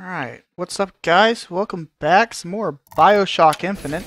Alright, what's up guys? Welcome back. Some more Bioshock Infinite.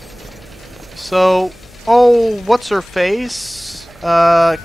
So, oh, what's her face? Uh,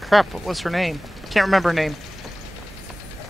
crap, what was her name? Can't remember her name.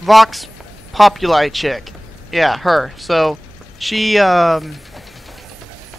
Vox Populi chick. Yeah, her. So, she, um,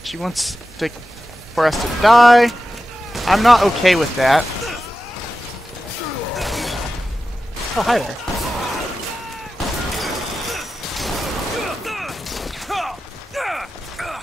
she wants to, for us to die. I'm not okay with that. Oh, hi there.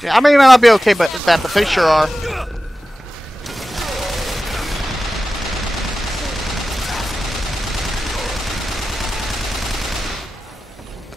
Yeah, I may not be okay but that, but they sure are.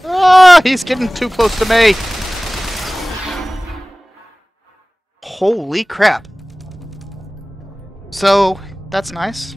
Ah, he's getting too close to me. Holy crap. So, that's nice.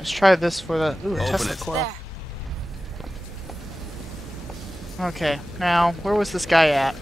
Let's try this for the ooh, Tesla coil. Okay, now where was this guy at?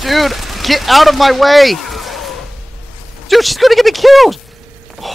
Dude, get out of my way! Dude, she's gonna get me killed!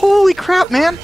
Holy crap, man!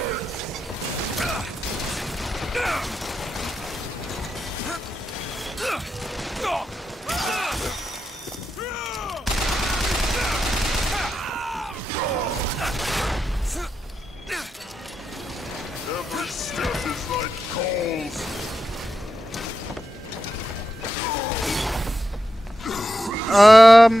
Um.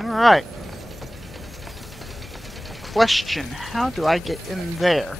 Alright. Question, how do I get in there?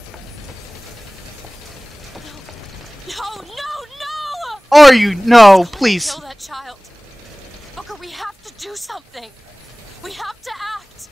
No, no, no! no! Are you? No, please. Kill that child. Booker, we have to do something. We have to act.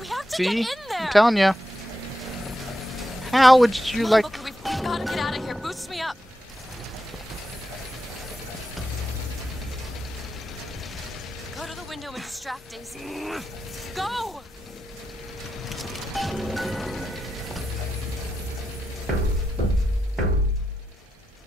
We have to See? get in there. I'm telling you. How would you on, like... Booker, we've, we've got to get out of here. Boost me up. Go to the window and distract Daisy. Go!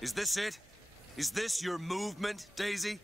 Is this it? Is this your movement, Daisy?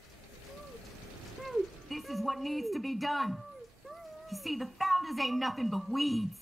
This is what needs to be done. You see, the founders ain't nothing but weeds.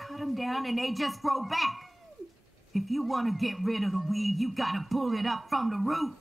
Cut them down and they just grow back. If you want to get rid of the weed, you gotta pull it up from the root.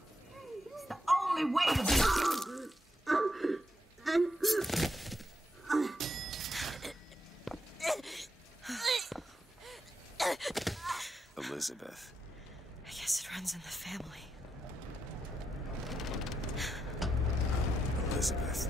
It's the only way to be. Elizabeth. I guess it runs in the family. Elizabeth.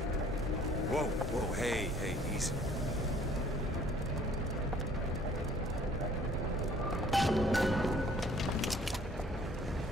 Whoa, whoa, hey, hey, easy.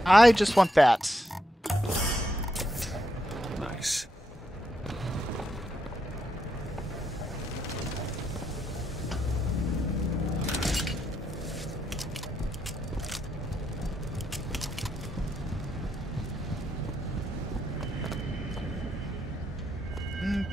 I just want that. Nice.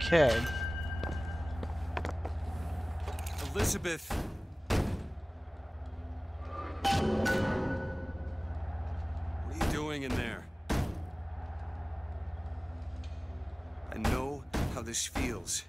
Okay. Elizabeth. What are you doing in there? I know how this feels.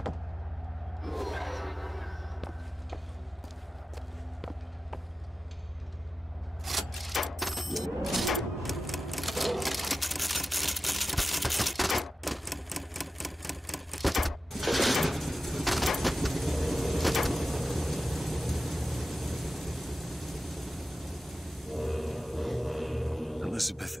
Elizabeth.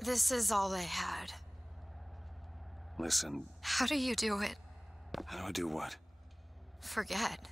This is all they had. Listen, How do you do it? how do I do what? Forget.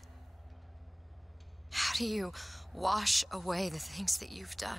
How do you wash away the things that you've done?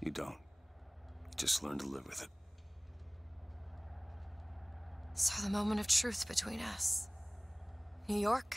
You don't. You Just learn to live with it. So the moment of truth between us. New York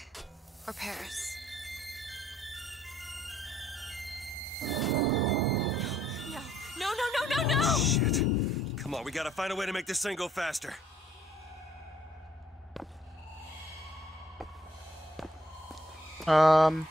or Paris? No, no, no, no, no, no! Shit. Come on, we gotta find a way to make this thing go faster. Um,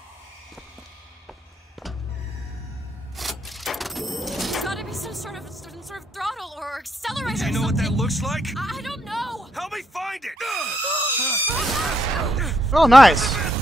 There's gotta be some sort of some sort of throttle or accelerator. Do you know what that looks like? I I don't know. Help me find it! oh, nice.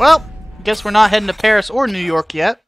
Well, guess we're not heading to Paris or New York yet.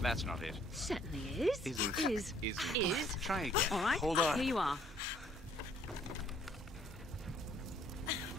That's not it. Certainly is. Isn't. Is. Isn't. Is. Try again. All right. Hold on. Here you are.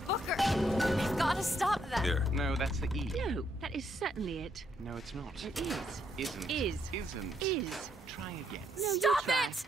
Booker, we've gotta stop that. Here. No, that's the E. No, that is certainly it. No, it's not. It is. Isn't. Is. Isn't. Is. Try again. No, you Stop try. it!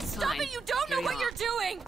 Stop Fine. it! You don't know Here what you you're doing.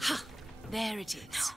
Ha! There it is.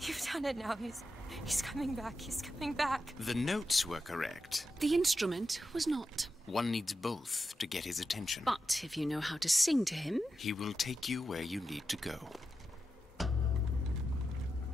You've done it now. He's he's coming back. He's coming back. The notes were correct. The instrument was not. One needs both to get his attention. But if you know how to sing to him, He will take you where you need to go.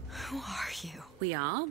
Who are you? we are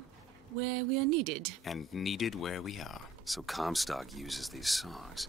where we are needed. And needed where we are. So Comstock uses these songs.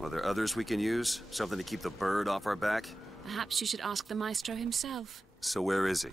Well, there others we can use? Something to keep the bird off our back? Perhaps you should ask the maestro himself. So where is he?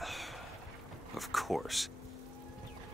Of course.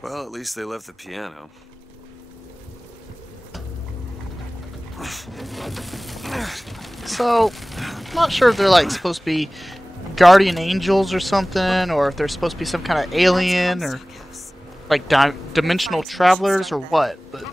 Well, at least they left the piano. So, I'm not sure if they're like supposed to be guardian angels or something, or if they're supposed to be some kind of alien, or like di- dimensional travelers, or what. But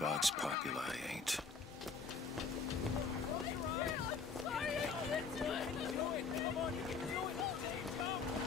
Vox Populi ain't.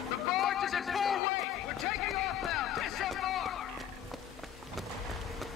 The barge is at full weight. We're taking off now. Disembark.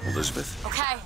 Elizabeth? Okay.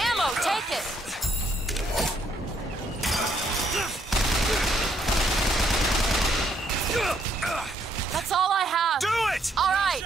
Ammo, take it. That's all I have. Do it! All right.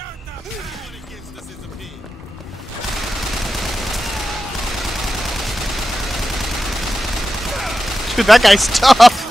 dude, that guy's tough.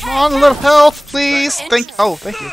Come on, a little health, please. Thank. Oh, thank you.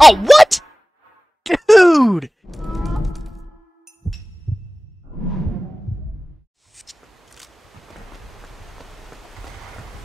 Oh, what? Dude!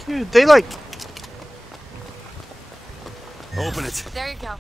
Dude, they like. Open it. There you go.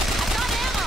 I got ammo.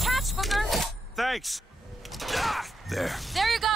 Catch, Booker. Thanks. There. There you go.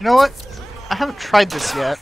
You know what? I haven't tried this yet.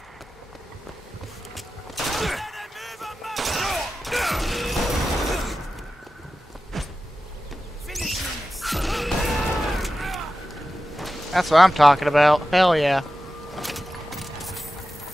That's what I'm talking about. Hell yeah.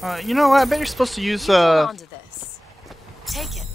Uh, you know what? I bet you're supposed to use uh, on to this. Take it.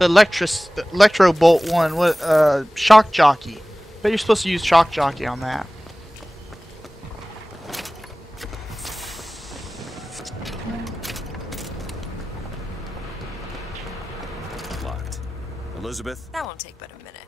the Electris, Electro Bolt one. What? Uh, Shock Jockey. Bet you're supposed to use Shock Jockey on that. Locked. Elizabeth, That won't take but a minute.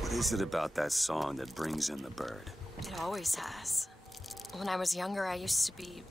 what is it about that song that brings in the bird? It always has. When I was younger, I used to be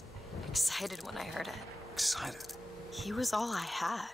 excited when I heard it. Excited. He was all I had.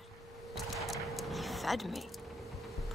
He fed me,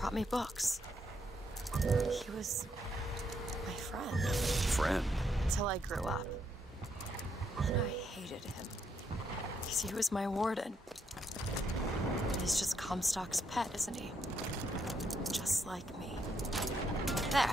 brought me books. He was my friend Friend. until I grew up. And I hated him. Because he was my warden. He's just Comstock's pet, isn't he? Just like me. There.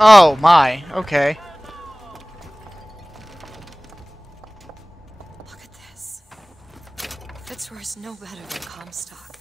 Oh my. Okay. Look at this. Fitzroy's no better than Comstock.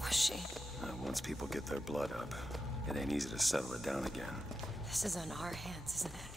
Was she? Uh, once people get their blood up, it ain't easy to settle it down again. This is on our hands, isn't it?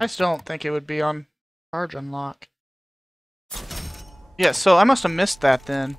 I still don't think it would be on charge unlock. Yeah, so I must have missed that then.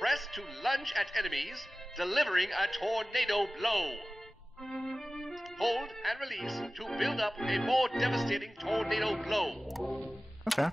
Press to lunge at enemies, delivering a tornado blow. Hold and release to build up a more devastating tornado blow. Okay.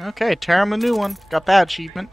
Okay, tear him a new one. Got that achievement.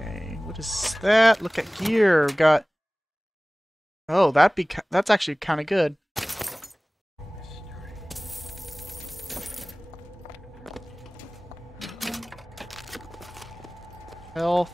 Okay, what is that? Look at gear. Got. Oh, that be that's actually kind of good. Health.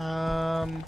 Um.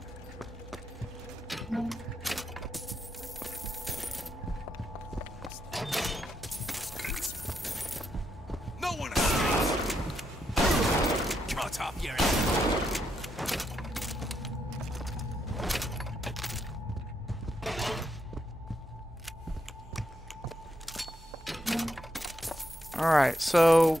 So.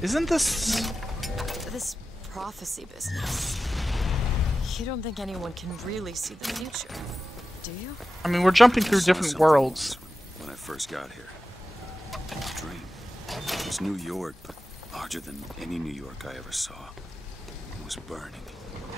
Isn't this. This prophecy business. You don't think anyone can really see the future, do you? I mean, we're jumping through different worlds. When I first got here. Dream. It was New York, but larger than any New York I ever saw. It was burning.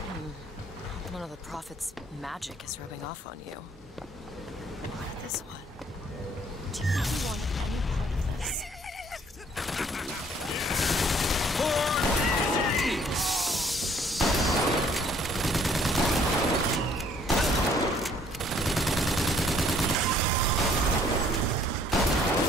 Hmm. One of the prophet's magic is rubbing off on you. What about this one? Do you really want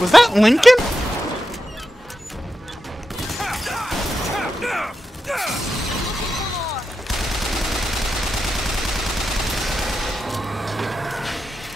Was that Lincoln?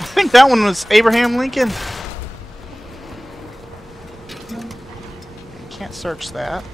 I think that one was Abraham Lincoln. Can't search that.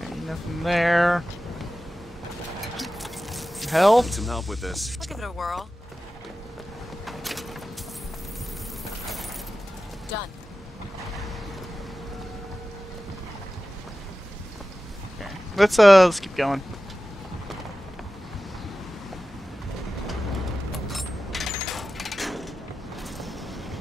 Ain't nothing there. Health. Need some help with this. I'll give it a whirl. Let's uh let's keep going.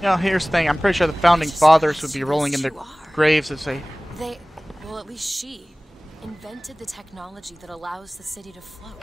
Now here's the thing, I'm pretty sure the founding fathers would be rolling in their graves if they They, well, at least she, invented the technology that allows the city to float.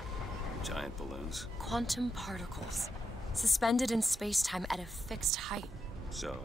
Giant balloons. Quantum particles, suspended in space-time at a fixed height. So,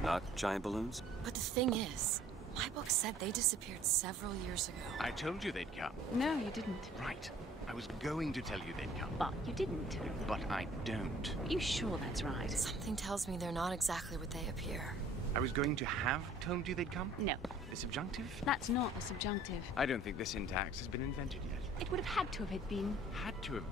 not giant balloons? But the thing is, my book said they disappeared several years ago. I told you they'd come. No, you didn't. Right. I was going to tell you they'd come. But you didn't. But I don't. Are you sure that's right? Something tells me they're not exactly what they appear. I was going to have told you they'd come. No, The subjunctive? that's not a subjunctive. I don't think the syntax has been invented yet. It would have had to have been. Had to have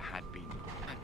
had been. That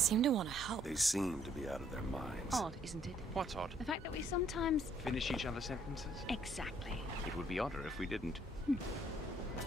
seem to want to help. They seem to be out of their minds. Odd, isn't it? What's odd? The fact that we sometimes. Finish each other's sentences? Exactly. It would be odder if we didn't. Hmm.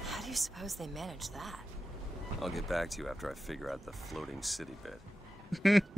How do you suppose they manage that? I'll get back to you after I figure out the floating city bit.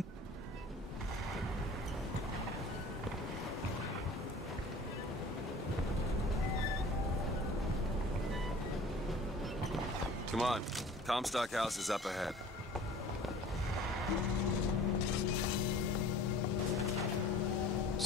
Come on. Comstock House is up ahead.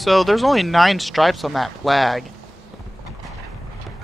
So there's only nine stripes on that flag.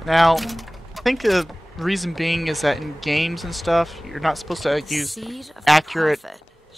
Now, I think the reason being is that in games and stuff, you're not supposed to use accurate,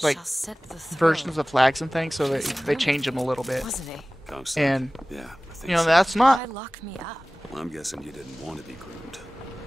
like, shall sit the versions of flags and things, so they, they change them a little bit. Wasn't he? Comstock. And, yeah, you know, that's not... lock me up? Well, I'm guessing you didn't want to be groomed.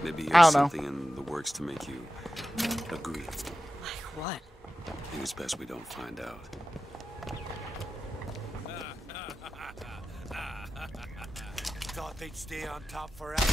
Maybe you I had don't know. something in the works to make you agree. Like what? I think it's best we don't find out. Thought they'd stay on top forever.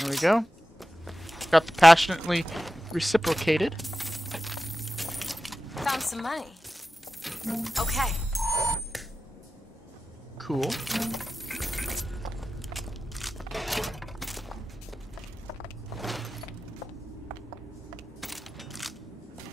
There we go. Got the passionately reciprocated. Found some money. Okay. Cool.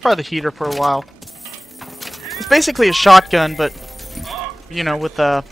Try the heater for a while. It's basically a shotgun, but you know, with a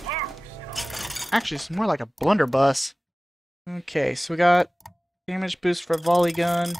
actually it's more like a blunderbuss. Okay, so we got damage boost for volley gun.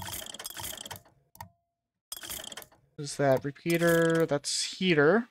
Is that repeater? That's heater.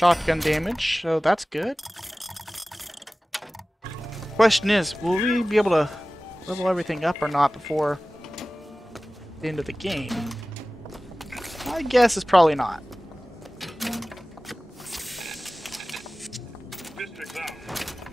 Shotgun damage, so that's good. Question is, will we be able to level everything up or not before the end of the game? My guess is probably not. Mr. Cloud,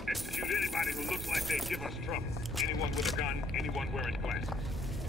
execute anybody who looks like they give us trouble. Anyone with a gun, anyone wearing glasses.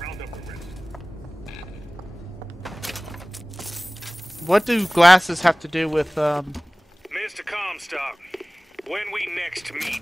Round up the rest. What do glasses have to do with um, Mr. Comstock, when we next meet,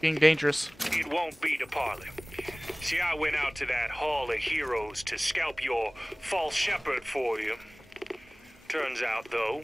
being dangerous? it won't be to parley. See, I went out to that Hall of Heroes to scalp your false shepherd for you. Turns out, though,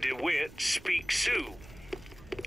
DeWitt speaks Sioux.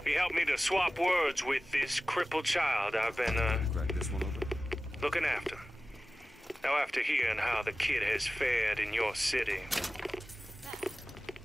He helped me to swap words with this crippled child I've been, uh, this one open. looking after. Now, after hearing how the kid has fared in your city,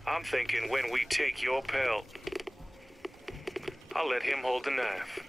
I'm thinking when we take your pelt, I'll let him hold the knife.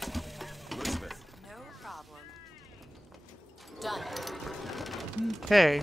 No problem. Done. Okay.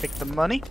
Take the money.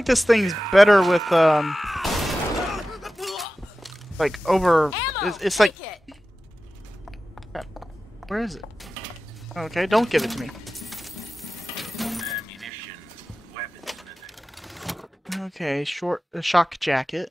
Like this thing's better with um, like over. It's, it's like it. Crap. Where is it? Okay, don't give it to me. Okay, short uh, Shock Jockey.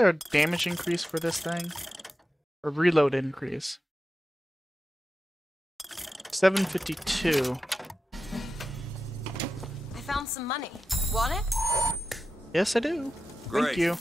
There a damage increase for this thing? Or reload increase? 752. I found some money. Want it? Yes, I do. Great. Thank Great. you.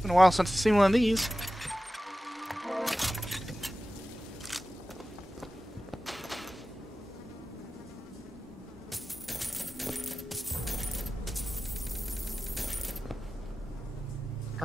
Been a while since I've seen one of these.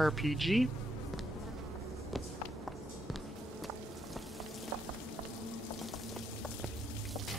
RPG.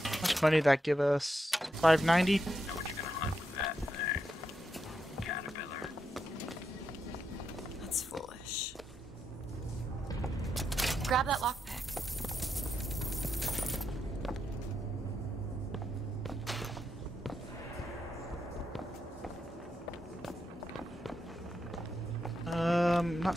How much money that give us? 590?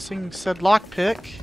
missing said lockpick.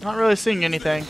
Not really seeing anything.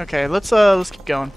Okay, let's uh let's keep going.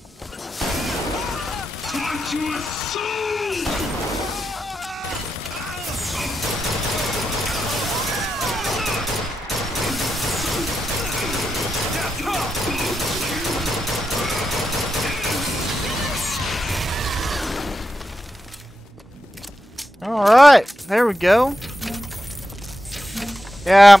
Yeah,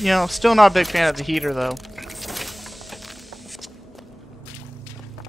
you know, still not a big fan of the heater though.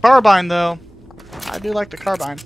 Carbine though. I do like the carbine.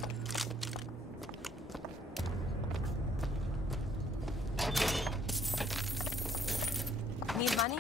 Need money?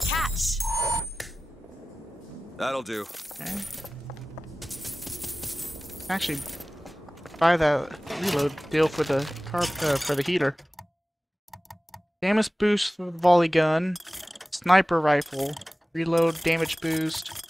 Catch. That'll do. Okay. Actually, buy that reload deal for the car uh, for the heater. Damage boost for the volley gun, sniper rifle, reload damage boost.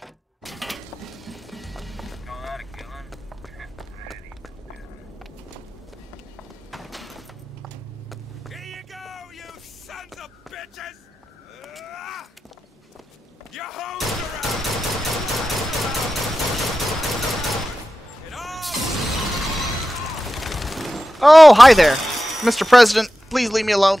Oh, hi there, Mr. President. Please leave me alone.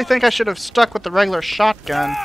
Honestly think I should have stuck with the regular shotgun.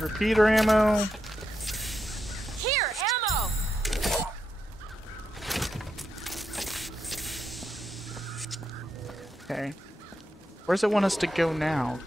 Repeater ammo. Here, ammo. Okay. Where's it want us to go now?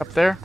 Up there?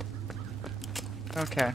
Okay.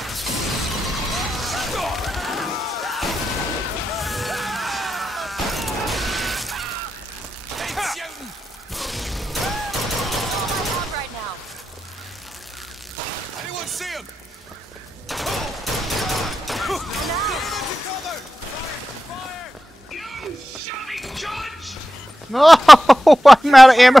Out of ammo.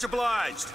Much obliged.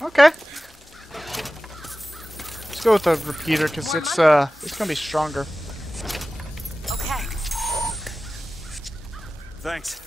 Okay. Let's go with the repeater because it's uh it's gonna be stronger. Okay. Thanks.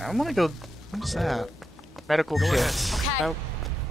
I want to go. What's that? Medical kit. kits. Okay.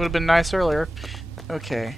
Would have been nice earlier. Okay.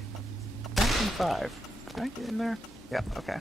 Vacuum five. Can I get in there? Yep. Okay.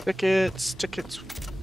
Tickets. Tickets.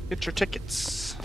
Get your tickets.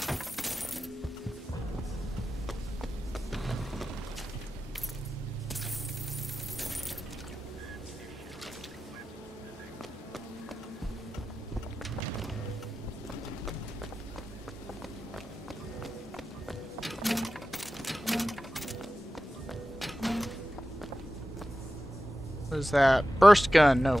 What is that? Burst gun. No.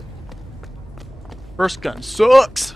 Burst gun sucks.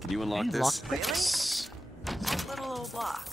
Can you unlock Man, this? lockpicks. That little old lock.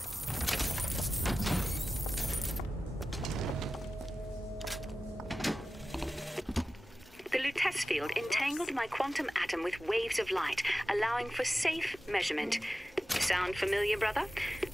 The Lutece field entangled my quantum atom with waves of light, allowing for safe measurement. Sound familiar, brother?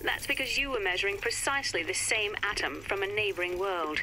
That's because you were measuring precisely the same atom from a neighboring world.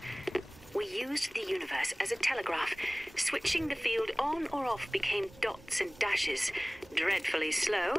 We used the universe as a telegraph. Switching the field on or off became dots and dashes. Dreadfully slow.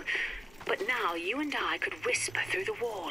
But now you and I could whisper through the wall.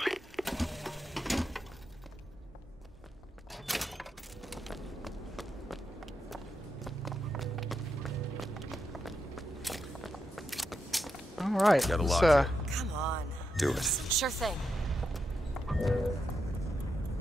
All right. Got a let's, lock uh, Come on. Do it. Sure thing.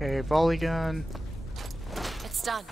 Okay, volley gun. It's done.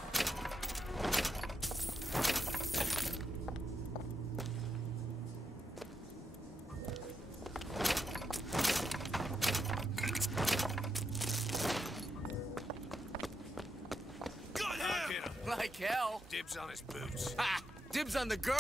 Like hell. Dibs on his boots. Ha! Dibs on the girl.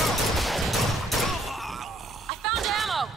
I found ammo!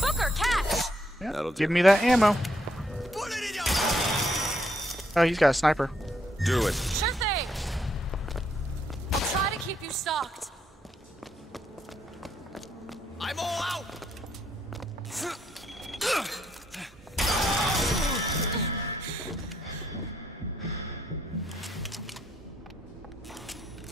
Booker, catch! Yep, That'll do. give me that ammo. Oh, he's got a sniper. Do it. Sure thing! I'll try to keep you stocked. I'm all out.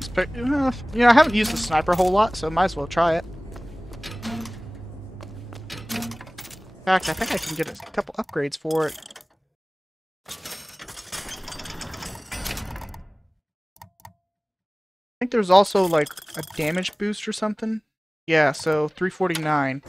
Spe- uh, you know, I haven't used the sniper a whole lot, so might as well try it. In fact, I think I can get a couple upgrades for it. Think there's also like a damage boost or something. Yeah, so 349.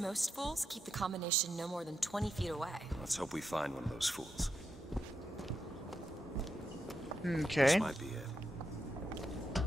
Most fools keep the combination no more than 20 feet away. Let's hope we find one of those fools. Okay. This might be it.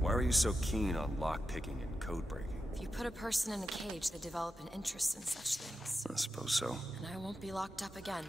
Why are you so keen on lockpicking and code breaking? If you put a person in a cage, they develop an interest in such things. I suppose so. And I won't be locked up again.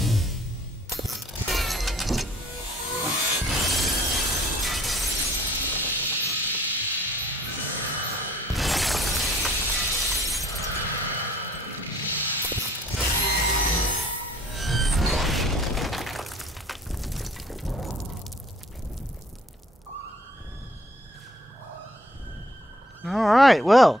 Alright, well.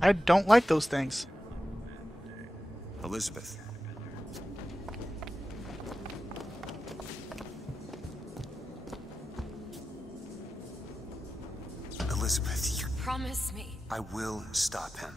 I don't like those things. Elizabeth. Elizabeth, you... Promise me. I will stop him.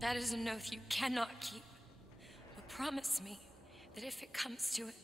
That is an oath you cannot keep. But promise me that if it comes to it,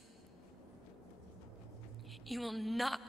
you will not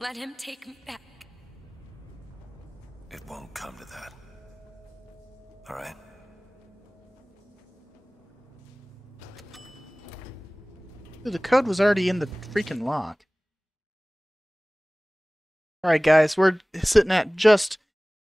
let him take me back. It won't come to that. All right? Ooh, the code was already in the freaking lock. Alright guys, we're sitting at just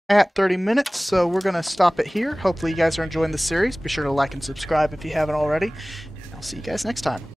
at 30 minutes, so we're going to stop it here. Hopefully you guys are enjoying the series. Be sure to like and subscribe if you haven't already. And I'll see you guys next time.